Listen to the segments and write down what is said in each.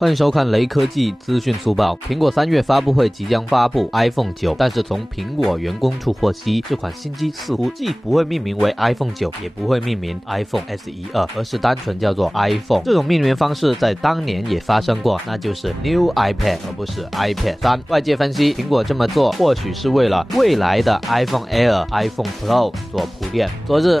欢迎收看雷科技资讯速报。苹果三月发布会即将发布 iPhone 九，但是从苹果员工处获悉，这款新机似乎既不会命名为 iPhone 九，也不会命名 iPhone SE 二，而是单纯叫做 iPhone。这种命名方式在当年也发生过，那就是 New iPad，而不是 iPad 三。外界分析，苹果这么做或许是为了未来的 iPhone Air、iPhone Pro 做铺垫。昨日，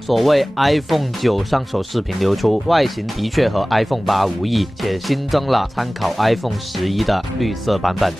所谓 iPhone 九上手视频流出，外形的确和 iPhone 八无异，且新增了参考 iPhone 十一的绿色版本。